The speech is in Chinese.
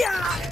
呀